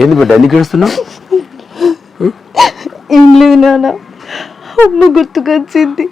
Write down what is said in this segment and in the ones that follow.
ఏంది బిడ్డ ఎందుకు ఏడుస్తున్నావు? ఏం లేదు నాన్న అమ్మ గుర్తుకొచ్చింది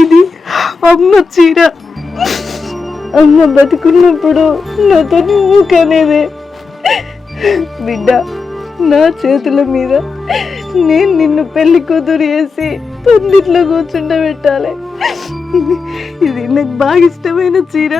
ఇది అమ్మ చీర. అమ్మ బతుకున్నప్పుడు నాతో ఊకనేదే బిడ్డ నా చేతుల మీద నేను నిన్ను పెళ్ళి కూతురు వేసి పందిట్లో కూర్చుండబెట్టాలి. ఇది నాకు బాగా ఇష్టమైన చీర.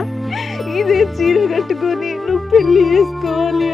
ఇదే చీర కట్టుకొని నువ్వు పెళ్ళి చేసుకోవాలి.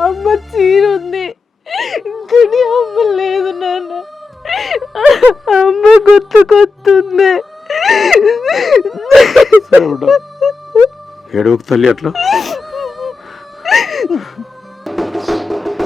అమ్మ చీర ఉంది కానీ అమ్మ లేదు నాన్న. అమ్మ గుర్తుకొస్తుంది సరే బిడ్డ ఏడవకు తల్లి అట్లా?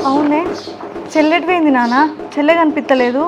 అవునే. చెల్లెటిపోయింది నాన్న. చెల్లె కనిపించలేదు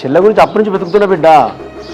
చెల్లె గురించి అప్పటి నుంచి వెతుకుతున్నా బిడ్డ.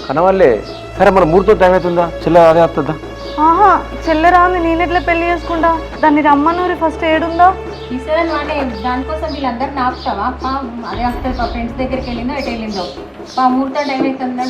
కనవాలే సరే మన ముహూర్తం టైం అవుతుందా? చెల్లె అదే వస్తుందా ఆహా రాంది నేనెట్లా పెళ్ళి చేసుకుంటా? దాన్ని రమ్మనూరి ఫస్ట్ ఏడుందో? ఈసారి అంటే దానికోసం వీళ్ళందరిని ఆపుతావా? పా అదే వస్తుంది మా ఫ్రెండ్స్ దగ్గరికి వెళ్ళిందో ఎటు వెళ్ళిందో? పా ముహూర్తం టైం అవుతుందా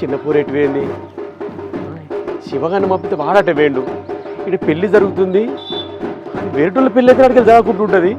చిన్న పూర ఎటు వేయండి శివగాన్ని పంపితే వాడట వేయండు ఇక్కడ పెళ్ళి జరుగుతుంది. వేరేటోళ్ళ పెళ్ళి అయితే అక్కడికి జరగకుంటుంటుంది.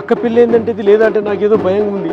అక్క పెళ్ళి ఏంటంటే ఇది లేదంటే నాకేదో భయం ఉంది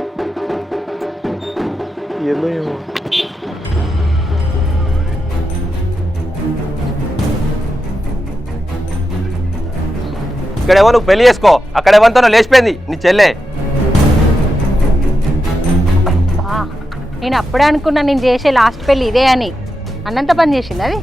ఏందో ఏమో. ఇక్కడేమో నువ్వు పెళ్ళి చేసుకో. అక్కడ ఏమంతా లేచిపోయింది. నీ చెల్లె. నేను అప్పుడే అనుకున్నా నేను చేసే లాస్ట్ పెళ్ళి ఇదే అని. అన్నంత పని చేసింది అది.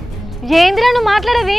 ఏంద్రా నువ్వు మాట్లాడేది?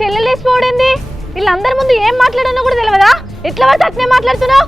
చెల్లెలేసిపోవడింది వీళ్ళందరి ముందు ఏం మాట్లాడానో కూడా తెలియదా ఎట్లా పడితే అట్నే మాట్లాడుతున్నావు?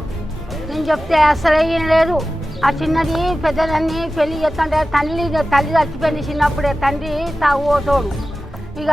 నేను చెప్తే అసలు ఏం లేదు. ఆ చిన్నది పెద్దదాన్ని పెళ్ళి చేస్తుంటే తల్లి తల్లి చచ్చిపోయింది చిన్నప్పుడే. తండ్రి తాగుతోడు ఇక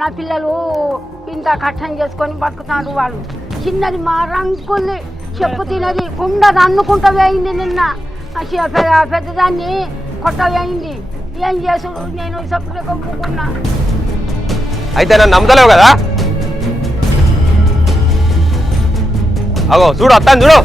నా పిల్లలు ఇంత కష్టం చేసుకొని బతుకుతారు వాళ్ళు. చిన్నది మా రంకుల్ని చెప్పు తినది కుండ దన్నుకుంటా వేయింది నిన్న. పెద్దదాన్ని కొట్ట వేయింది ఏం చేసుడు? నేను సప్పుడు కొమ్ముకున్నా అయితే నన్ను నమ్మదలేవు కదా? అగో చూడు అత్తాను చూడు.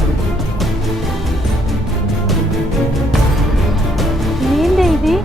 ఏంది ఇది?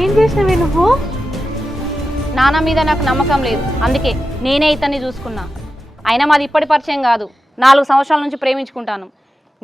ఏం చేసినవే నువ్వు? నాన్న మీద నాకు నమ్మకం లేదు. అందుకే నేనే ఇతన్ని చూసుకున్నా. అయినా మాది ఇప్పటి పరిచయం కాదు. నాలుగు సంవత్సరాల నుంచి ప్రేమించుకుంటాను.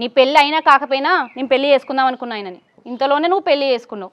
నీ పెళ్ళి అయినా కాకపోయినా నేను పెళ్ళి చేసుకుందాం అనుకున్నా ఆయనని. ఇంతలోనే నువ్వు పెళ్ళి చేసుకున్నావు.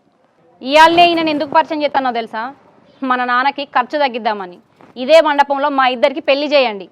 ఇవాళనే ఈయనని ఎందుకు పరిచయం చేస్తానో తెలుసా? మన నాన్నకి ఖర్చు తగ్గిద్దామని. ఇదే మండపంలో మా ఇద్దరికి పెళ్ళి చేయండి.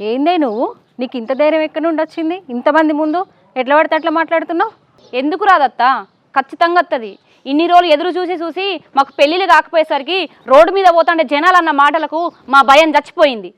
ఏందే నువ్వు? నీకు ఇంత ధైర్యం ఎక్కడి నుండి వచ్చింది? ఇంతమంది ముందు ఎట్లా పడితే అట్లా మాట్లాడుతున్నావు? ఎందుకు రాదత్తా? ఖచ్చితంగా వస్తుంది ఇన్ని రోజులు ఎదురు చూసి చూసి మాకు పెళ్ళిళ్ళు కాకపోయేసరికి రోడ్డు మీద పోతుండే జనాలు అన్న మాటలకు మా భయం చచ్చిపోయింది.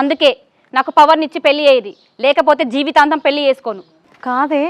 అందుకే నాకు పవర్నిచ్చి పెళ్ళి అయ్యేది. లేకపోతే జీవితాంతం పెళ్ళి చేసుకోను. కాదే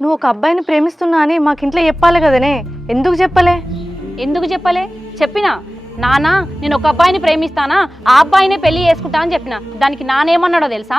నువ్వు ఒక అబ్బాయిని ప్రేమిస్తున్నా అని మాకు ఇంట్లో చెప్పాలి కదనే. ఎందుకు చెప్పలే? ఎందుకు చెప్పలే? చెప్పినా నానా నేను ఒక అబ్బాయిని ప్రేమిస్తానా ఆ అబ్బాయినే పెళ్ళి చేసుకుంటా అని చెప్పిన. దానికి నానేమన్నాడో తెలుసా?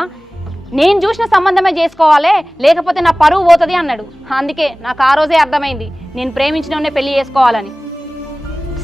నేను చూసిన సంబంధమే చేసుకోవాలి లేకపోతే నా పరువు పోతుంది అన్నాడు. అందుకే నాకు ఆ రోజే అర్థమైంది నేను ప్రేమించిన పెళ్ళి చేసుకోవాలని.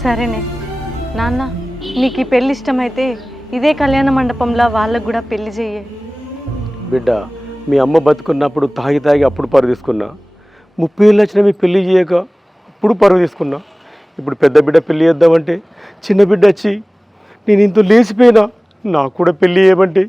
సరేనే. నాన్న నీకు ఈ పెళ్ళి ఇష్టమైతే ఇదే కళ్యాణ మండపంలో వాళ్ళకు కూడా పెళ్ళి చెయ్యే. బిడ్డ మీ అమ్మ బతుకున్నప్పుడు తాగి తాగి అప్పుడు పరువు తీసుకున్నా. ముప్పై ఏళ్ళు వచ్చినా మీ పెళ్ళి చేయక అప్పుడు పరువు తీసుకున్నా. ఇప్పుడు పెద్ద బిడ్డ పెళ్ళి చేద్దామంటే చిన్న బిడ్డ వచ్చి నేను ఇంత లేచిపోయినా నాకు కూడా పెళ్ళి చేయమంటే.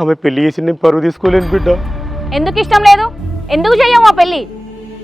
ఆమె పెళ్ళి చేసి నేను పరువు తీసుకోలేను బిడ్డ. ఎందుకు ఇష్టం లేదు? ఎందుకు చెయ్యము ఆ పెళ్ళి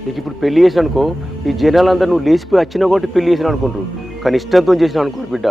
నీకు ఇప్పుడు పెళ్ళి చేసిన అనుకో ఈ జనాలందరూ నువ్వు లేచిపోయి వచ్చిన కాబట్టి పెళ్ళి చేసిన అనుకుంటారు కానీ ఇష్టంతో చేసిన అనుకోరు బిడ్డ.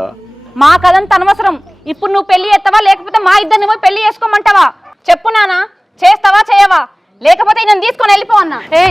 మా కదంత అనవసరం. ఇప్పుడు నువ్వు పెళ్ళి చేస్తావా? లేకపోతే మా ఇద్దరిని పోయి పెళ్ళి చేసుకోమంటావా? చెప్పు నానా. చేస్తావా? చేయవా? లేకపోతే నేను తీసుకొని వెళ్ళిపో అన్నా. ఏ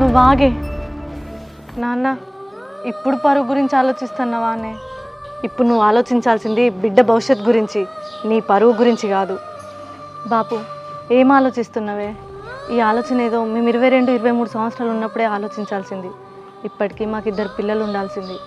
నువ్వు ఆగే. నాన్న ఇప్పుడు పరువు గురించి ఆలోచిస్తున్నావా అనే ఇప్పుడు నువ్వు ఆలోచించాల్సింది బిడ్డ భవిష్యత్ గురించి నీ పరువు గురించి కాదు. బాపు ఏం ఆలోచిస్తున్నావే? ఈ ఆలోచన ఏదో మేము ఇరవై రెండు ఇరవై మూడు సంవత్సరాలు ఉన్నప్పుడే ఆలోచించాల్సింది. ఇప్పటికీ మాకు ఇద్దరు పిల్లలు ఉండాల్సింది.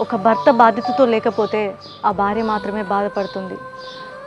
ఒక భర్త బాధ్యతతో లేకపోతే ఆ భార్య మాత్రమే బాధపడుతుంది.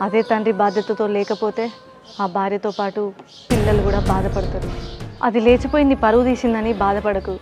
అదే తండ్రి బాధ్యతతో లేకపోతే ఆ భార్యతో పాటు పిల్లలు కూడా బాధపడతారు. అది లేచిపోయింది పరువు తీసిందని బాధపడకు.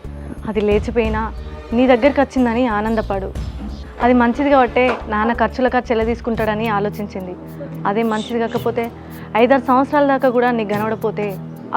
అది లేచిపోయినా నీ దగ్గరికి వచ్చిందని ఆనందపడు. అది మంచిది కాబట్టే నాన్న ఖర్చులకా చెల్ల తీసుకుంటాడని ఆలోచించింది. అదే మంచిది కాకపోతే ఐదారు సంవత్సరాల దాకా కూడా నీకు కనబడపోతే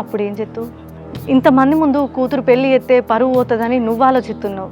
అప్పుడు ఏం చెత్తు? ఇంతమంది ముందు కూతురు పెళ్ళి ఎత్తే పరువు పోతుందని నువ్వు ఆలోచిస్తున్నావు.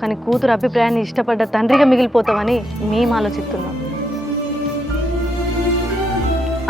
కానీ కూతురు అభిప్రాయాన్ని ఇష్టపడ్డ తండ్రిగా మిగిలిపోతావని మేము ఆలోచిస్తున్నాం.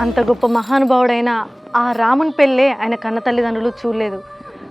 అంత గొప్ప మహానుభావుడైన ఆ రాముని పెళ్ళే ఆయన కన్న తల్లిదండ్రులు చూడలేదు.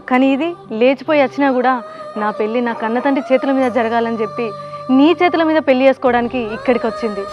కానీ ఇది లేచిపోయి వచ్చినా కూడా నా పెళ్ళి నా కన్న తండ్రి చేతుల మీద జరగాలని చెప్పి నీ చేతుల మీద పెళ్ళి చేసుకోవడానికి ఇక్కడికి వచ్చింది.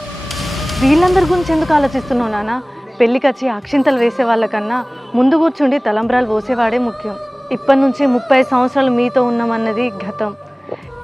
వీళ్ళందరి గురించి ఎందుకు ఆలోచిస్తున్నావు నాన్న పెళ్ళికి వచ్చి అక్షింతలు వేసే వాళ్ళకన్నా ముందు కూర్చుండి తలంబ్రాలు పోసేవాడే ముఖ్యం. ఇప్పటి నుంచి ముప్పై సంవత్సరాలు మీతో ఉన్నామన్నది గతం.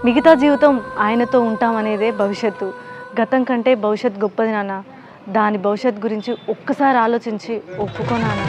మిగతా జీవితం ఆయనతో ఉంటామనేదే భవిష్యత్తు. గతం కంటే భవిష్యత్ గొప్పది నాన్న దాని భవిష్యత్ గురించి ఒక్కసారి ఆలోచించి ఒప్పుకోనాన్న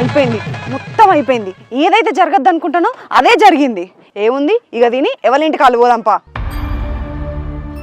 అయిపోయింది. మొత్తం అయిపోయింది. ఏదైతే జరగద్దు అనుకుంటానో అదే జరిగింది. ఏముంది? ఇక తిని ఎవరింటికి కాలు పోదాంపా.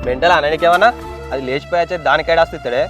మెంటల్ అది లేచిపోయాచే దానికేడాస్తుతాడే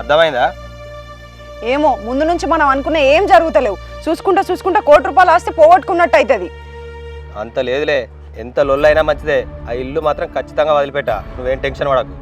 అర్థమైందా? ఏమో ముందు నుంచి మనం అనుకున్న ఏం జరుగుతలేవు. చూసుకుంటా చూసుకుంటా కోటి రూపాయలు ఆస్తే పోగొట్టుకున్నట్టు అవుతుంది అంత లేదులే. ఎంత లొల్లైనా మంచిదే. ఆ ఇల్లు మాత్రం ఖచ్చితంగా వదిలిపెట్టా. నువ్వేం టెన్షన్ పడకు.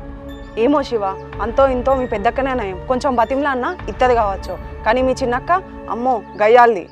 ఏమో శివ అంతో ఇంతో మీ పెద్దక్కనే నయం. కొంచెం బతిమ్లా అన్న ఇత్తది కావచ్చు. కానీ మీ చిన్నక్క అమ్మో గయ్యాల్ది.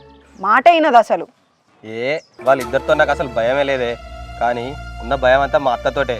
మాట అయినది అసలు. ఏ వాళ్ళిద్దరితో నాకు అసలు భయమే లేదే. కానీ ఉన్న భయం అంతా మా అత్తతోటే.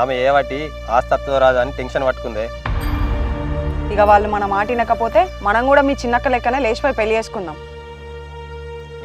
ఆమె ఏ వాటి ఆస్తత్తో రాదు అని టెన్షన్ పట్టుకుందే. ఇక వాళ్ళు మన మాట వినకపోతే మనం కూడా మీ చిన్నక్క లెక్కనే లేచిపోయి పెళ్ళి చేసుకుందాం.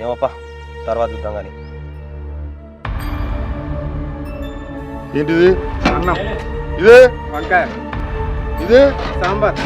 ఏమోపా తర్వాత చూద్దాం కానీ ఏంటిది? అన్నం. ఇదే? వంకాయ. ఇదే? సాంబార్.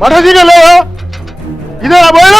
మటన్ చికెన్ లేదా? ఇదే నా పోయిన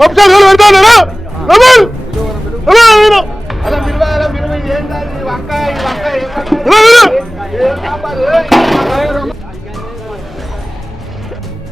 పప్పుచారు పెడతాను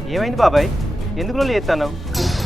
ఏమైంది బాబాయ్? ఎందుకు రోజులు చేస్తాను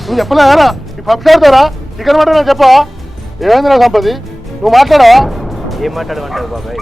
నువ్వు చెప్పలేదా ఈ పప్పుచారుతారా చికెన్ మటన్ అని చెప్పవా? ఏమైంది నా సంపది నువ్వు మాట్లాడవా? ఏం మాట్లాడమంటావు బాబాయ్?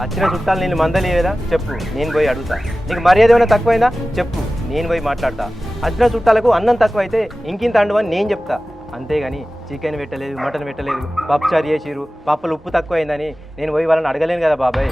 వచ్చిన చుట్టాలు నేను మందలేదా చెప్పు నేను పోయి అడుగుతా. నీకు మర్యాద ఏమైనా తక్కువైందా? చెప్పు నేను పోయి మాట్లాడతా. వచ్చిన చుట్టాలకు అన్నం తక్కువైతే ఇంకింత అండు అని నేను చెప్తా. అంతేగాని చికెన్ పెట్టలేదు మటన్ పెట్టలేదు పప్పుచారు చేసిరు పప్పులు ఉప్పు తక్కువైందని నేను పోయి వాళ్ళని అడగలేను కదా బాబాయ్.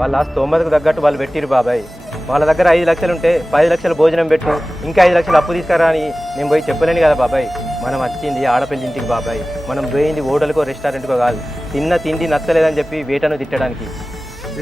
వాళ్ళ స్తోమతకు తగ్గట్టు వాళ్ళు పెట్టిరు బాబాయ్. వాళ్ళ దగ్గర ఐదు లక్షలు ఉంటే పది లక్షలు భోజనం పెట్టు ఇంకా ఐదు లక్షలు అప్పు తీసుకురా అని నేను పోయి చెప్పలేను కదా బాబాయ్. మనం వచ్చింది ఆడపిల్లి ఇంటికి బాబాయ్. మనం పోయింది హోటల్కో రెస్టారెంట్కో కాదు. తిన్న తిండి నచ్చలేదని చెప్పి వేటను తిట్టడానికి.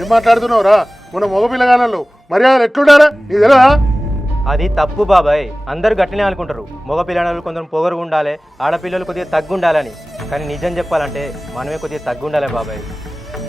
ఏం మాట్లాడుతున్నావురా? మన మగ పిల్లగానలు మర్యాదలు ఎట్లుండారా? నీకు తెలియదా అది తప్పు బాబాయ్. అందరూ గట్టినే అనుకుంటారు. మగ పిల్లలు కొంచెం పొగరు ఉండాలి ఆడపిల్లలు కొద్దిగా తగ్గు ఉండాలని కానీ నిజం చెప్పాలంటే మనమే కొద్దిగా తగ్గు ఉండాలి బాబాయ్.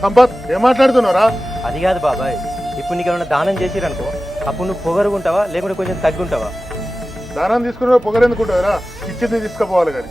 సంపత్ ఏం మాట్లాడుతున్నావురా? అది కాదు బాబాయ్. ఇప్పుడు నీకు ఏమైనా దానం చేసిరనుకో అప్పుడు నువ్వు పొగరు ఉంటావా లేకుంటే కొంచెం తగ్గుంటావా? దానం తీసుకున్న పొగరెందుకుంటావురా ఇచ్చింది తీసుకుపోవాలి కానీ.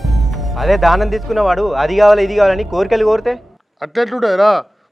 అదే దానం తీసుకున్నవాడు అది కావాలి ఇది కావాలని కోరికలు కోరితే? అట్లెట్లుంటాయిరా?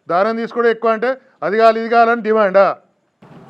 దానం తీసుకోవడం ఎక్కువ అంటే అది కావాలి ఇది కావాలని డిమాండా?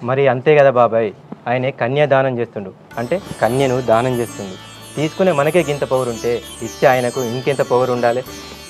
మరి అంతే కదా బాబాయ్. ఆయనే కన్య దానం చేస్తుండు. అంటే కన్యను దానం చేస్తుండు. తీసుకునే మనకే గింత పొగరు ఉంటే ఇచ్చే ఆయనకు ఇంకెంత పొగరు ఉండాలి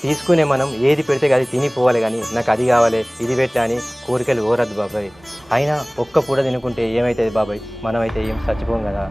తీసుకునే మనం ఏది పెడితే అది తినిపోవాలి కానీ నాకు అది కావాలి ఇది పెట్టా అని కోరికలు ఓరద్దు బాబాయ్. అయినా ఒక్క పూట తినుకుంటే ఏమవుతుంది బాబాయ్? మనమైతే ఏం చచ్చిపోం కదా.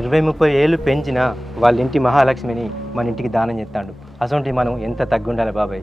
ఇరవై ముప్పై ఏళ్ళు పెంచిన వాళ్ళ ఇంటి మహాలక్ష్మిని మన ఇంటికి దానం చేస్తాడు. అసొంటి మనం ఎంత తగ్గుండాలి బాబాయ్?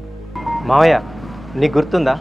మావయ్య నీకు గుర్తుందా?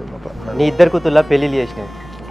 నీ ఇద్దరు కూతుర్లా పెళ్ళిళ్ళు చేసినావు.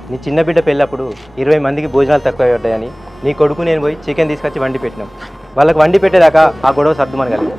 నీ చిన్న బిడ్డ పెళ్ళప్పుడు ఇరవై మందికి భోజనాలు తక్కువ పడ్డాయని నీ కొడుకు నేను పోయి చికెన్ తీసుకొచ్చి వండి పెట్టినాం. వాళ్ళకి వండి పెట్టేదాకా ఆ గొడవ సర్దుమనగలిగా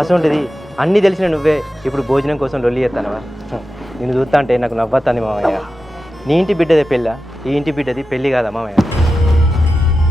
అసొంటిది అన్నీ తెలిసిన నువ్వే ఇప్పుడు భోజనం కోసం లొల్లి చేస్తానవా? నేను చూస్తా అంటే నాకు నవ్వత్తాను మామయ్య. నీ ఇంటి బిడ్డదే పెళ్ళ? ఈ ఇంటి బిడ్డది పెళ్ళి కాదా మామయ్య?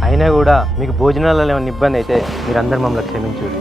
అయినా కూడా మీకు భోజనాలలో ఏమైనా ఇబ్బంది అయితే మీరందరూ మమ్మల్ని క్షమించుడి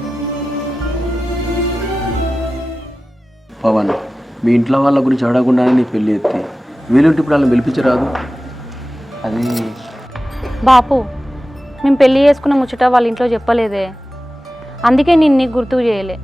పవన్ మీ ఇంట్లో వాళ్ళ గురించి అడగకుండానే నీ పెళ్ళి ఎత్తి వీలుంటే ఇప్పుడు వాళ్ళని పిలిపించరాదు? అది బాపు మేము పెళ్ళి చేసుకున్న ముచ్చట వాళ్ళ ఇంట్లో చెప్పలేదే. అందుకే నేను నీకు గుర్తు చేయలే.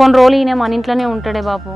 కొన్ని రోజులు ఈయన మన ఇంట్లోనే ఉంటాడే బాపు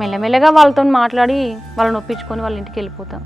మెల్లమెల్లగా వాళ్ళతో మాట్లాడి వాళ్ళని ఒప్పించుకొని వాళ్ళ ఇంటికి వెళ్ళిపోతాం.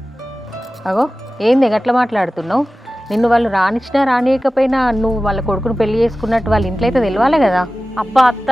అగో ఏంది గట్ల మాట్లాడుతున్నావు? నిన్ను వాళ్ళు రానిచ్చినా రానియకపోయినా నువ్వు వాళ్ళ కొడుకును పెళ్ళి చేసుకున్నట్టు వాళ్ళ ఇంట్లో అయితే తెలియాలి కదా? అబ్బా అత్త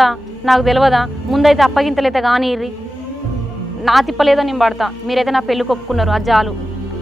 నాకు తెలియదా ముందైతే అప్పగింతలైతే కానీ నా తిప్పలేదో నేను పడతా. మీరైతే నా పెళ్ళి కొప్పుకున్నారు అది చాలు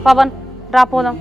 పవన్ రాపోదాం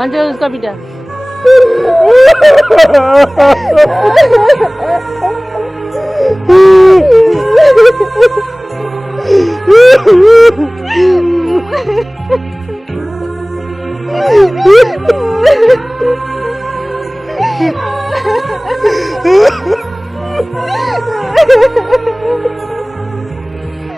మంచిగా చూసుకో బిడ్డ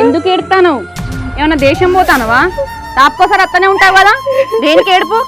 ఎందుకు ఏడుతాను ఏమన్నా దేశం పోతానవా? తాపుకోసారి అత్తనే ఉంటావు కదా? దేనికి ఏడుపు?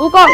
ఊకో.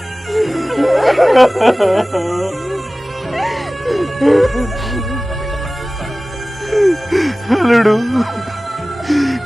అల్లుడు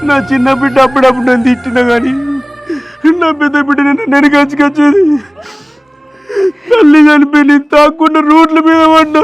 నా చిన్న బిడ్డ అప్పుడప్పుడు నేను తిట్టినా కానీ నా పెద్ద బిడ్డ నేను కచ్చుకొచ్చేది తల్లి చనిపోయి తాకుండా రోడ్ల మీద పడ్డా.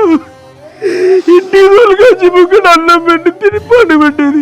ఇంటి వాళ్ళు కచ్చి ముగ్గురు అన్నం పెట్టి తిని పండు పెట్టేది.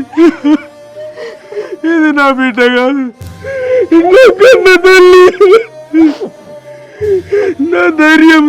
ఇది నా బిడ్డ కాదు. నా కన్న తల్లి. నా ధైర్యం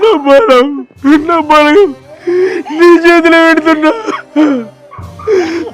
నా బలం నా బలం. నీ చేతిలో పెడుతున్నా.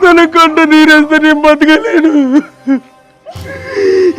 తన కంట నీరేస్తే నేను బతకలేను.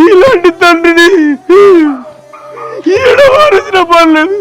ఇలాంటి తండ్రిని ఏడవారసిన పర్లేదు.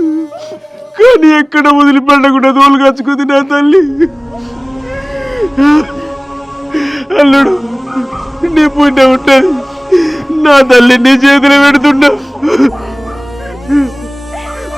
కానీ ఎక్కడ వదిలిపెట్టకుండా తోలు కచ్చుకుంది నా తల్లి. అల్లుడు నీ పుణ్యం ఉంటుంది. నా తల్లి నీ చేతిలో పెడుతున్నా.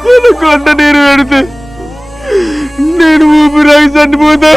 నేను కొండ నీరు పెడితే నేను ఊపిరాగి చనిపోతా.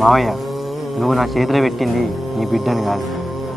మావయ్య నువ్వు నా చేతిలో పెట్టింది నీ బిడ్డను కాదు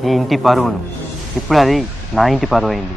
నీ ఇంటి పరువును. ఇప్పుడు అది నా ఇంటి పరువు అయింది.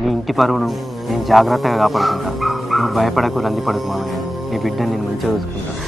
నీ ఇంటి పరువును నేను జాగ్రత్తగా కాపాడుకుంటాను. నువ్వు భయపడకు రంది పడకు మామయ్య. నీ బిడ్డని నేను మంచిగా చూసుకుంటాను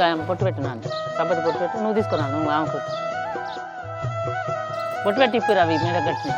ఇక ఆమె పొట్టు పెట్టినాను సబ్బతి పొట్టు పెట్టి. నువ్వు తీసుకున్నాను నువ్వు ఆమె కొట్టు పొట్టు పెట్టి ఇప్పురు అవి మీద కట్టిన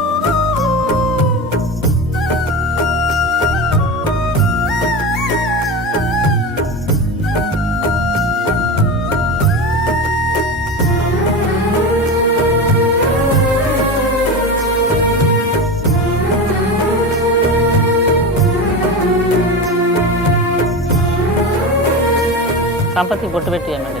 గణపతి బొట్టు పెట్టి అన్నాడు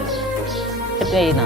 పెట్టి అయినా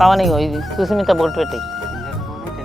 పవన్ ఇగో ఇది సుస్మిత బొట్టు పెట్టి.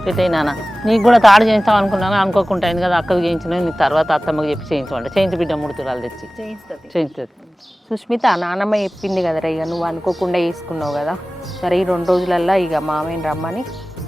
పెట్టాయి నాన్న నీకు కూడా తాడు చేయించాం అనుకున్నాను అనుకోకుండా అయింది కదా అక్కకు చేయించిన నీకు తర్వాత అత్తమ్మకి చెప్పి చేయించమంట. చేయించి బిడ్డ మూడు తులాలు తెచ్చి. చేయిస్తుంది. చేయించుతుంది సుష్మిత నానమ్మ చెప్పింది కదరా ఇక నువ్వు అనుకోకుండా వేసుకున్నావు కదా. సరే ఈ రెండు రోజులల్లో ఇక మామయ్యని రమ్మని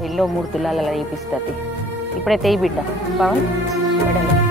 ఎల్లో మూడు తులాలలో వేపిస్తుంది ఇప్పుడే తెయ్యి బిడ్డ. పవన్ మెడలో.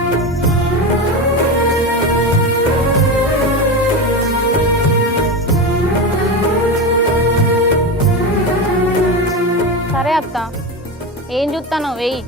ఏం చూస్తాను వెయ్యి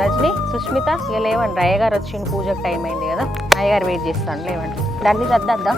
రజని సుష్మిత ఇక లేవండి. అయ్యగారు వచ్చిన పూజకు టైం అయింది కదా. అయ్యగారు వెయిట్ చేస్తాను లేవండి. దాన్ని సర్దద్దా.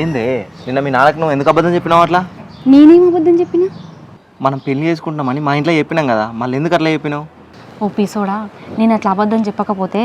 ఏందే? నిన్న మీ నాన్నకు నువ్వు ఎందుకు అబద్ధం చెప్పినావు అట్లా? నేనేం అబద్ధం చెప్పినా? మనం పెళ్ళి చేసుకుంటున్నామని మా ఇంట్లో చెప్పినాం కదా మళ్ళీ ఎందుకు అట్లా చెప్పినావు? ఓ పిసోడా నేను అట్లా అబద్ధం చెప్పకపోతే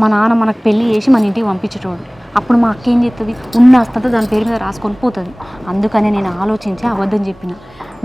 మా నాన్న మనకు పెళ్ళి చేసి మన ఇంటికి పంపించేటోడు. అప్పుడు మా అక్క ఏం చేస్తుంది ఉన్న ఆస్తంతా దాని పేరు మీద రాసుకొని పోతుంది. అందుకనే నేను ఆలోచించి అబద్ధం చెప్పిన.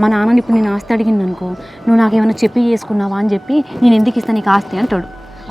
మా నాన్నని ఇప్పుడు నేను ఆస్తి అడిగింది అనుకో నువ్వు నాకేమైనా చెప్పి చేసుకున్నావా అని చెప్పి నేను ఎందుకు ఇస్తాను నీకు ఆస్తి అంటాడు.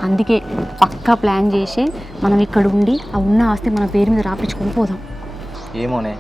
అందుకే పక్కా ప్లాన్ చేసి మనం ఇక్కడ ఉండి ఆ ఉన్న ఆస్తి మన పేరు మీద రాపించుకొని పోదాం. ఏమోనే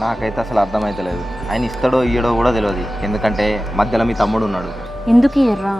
నాకైతే అసలు అర్థమైతలేదు. ఆయన ఇస్తాడో ఇయ్యడో కూడా తెలియదు ఎందుకంటే మధ్యలో మీ తమ్ముడు ఉన్నాడు. ఎందుకు ఎర్రా?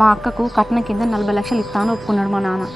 మా అక్కకు కట్నం కింద నలభై లక్షలు ఇస్తాను ఒప్పుకున్నాడు మా నాన్న.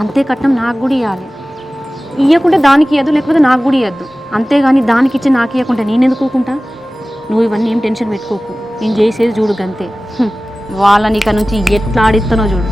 అంతే కట్నం నాకు కూడా ఇవ్వాలి ఇవ్వకుంటే దానికి ఇవ్వదు లేకపోతే నాకు కూడా ఇవ్వద్దు అంతేగాని దానికి ఇచ్చి నాకు ఇవ్వకుంటే నేను ఎందుకోకుండా నువ్వు ఇవన్నీ ఏం టెన్షన్ పెట్టుకోకు. నేను చేసేది చూడు గంతే. వాళ్ళని ఇక నుంచి ఎట్లా ఆడిస్తానో చూడు.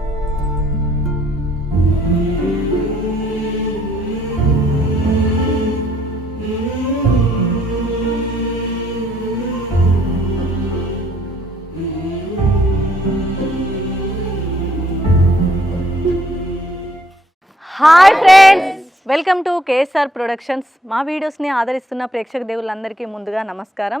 Welcome to KSR productions. మా వీడియోస్ని ఆదరిస్తున్న ప్రేక్షక దేవులందరికీ ముందుగా నమస్కారం.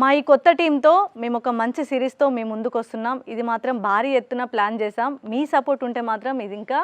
మా ఈ కొత్త టీంతో మేము ఒక మంచి సిరీస్తో మేము ముందుకు వస్తున్నాం ఇది మాత్రం భారీ ఎత్తున ప్లాన్ చేసాం మీ సపోర్ట్ ఉంటే మాత్రం ఇది ఇంకా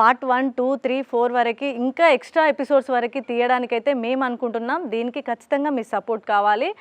part one two three four వరకు ఇంకా ఎక్స్ట్రా ఎపిసోడ్స్ వరకు తీయడానికైతే మేము అనుకుంటున్నాం. దీనికి ఖచ్చితంగా మీ సపోర్ట్ కావాలి.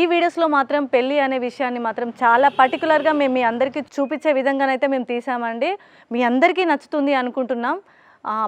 ఈ వీడియోస్లో మాత్రం పెళ్ళి అనే విషయాన్ని మాత్రం చాలా పర్టికులర్గా మేము మీ అందరికీ చూపించే విధంగానైతే మేము తీసామండి మీ అందరికీ నచ్చుతుంది అనుకుంటున్నాం.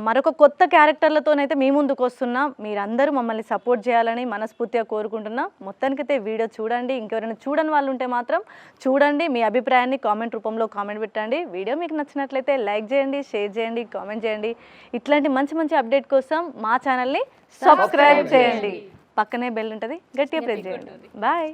మరొక కొత్త క్యారెక్టర్లతోనైతే మీ ముందుకు వస్తున్నాం. మీరందరూ మమ్మల్ని సపోర్ట్ చేయాలని మనస్ఫూర్తిగా కోరుకుంటున్నాం. మొత్తానికైతే వీడియో చూడండి. ఇంకెవరైనా చూడని వాళ్ళు ఉంటే మాత్రం చూడండి. మీ అభిప్రాయాన్ని కామెంట్ రూపంలో కామెంట్ పెట్టండి. వీడియో మీకు నచ్చినట్లయితే లైక్ చేయండి షేర్ చేయండి కామెంట్ చేయండి. ఇట్లాంటి మంచి మంచి అప్డేట్ కోసం మా ఛానల్ని సబ్స్క్రైబ్ చేయండి. పక్కనే బెల్ ఉంటుంది. గట్టిగా ప్రెస్ చేయండి. బాయ్.